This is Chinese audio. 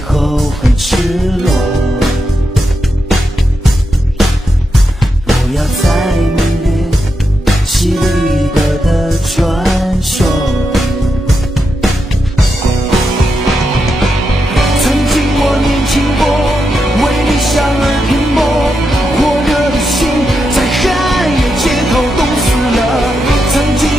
以后很赤裸。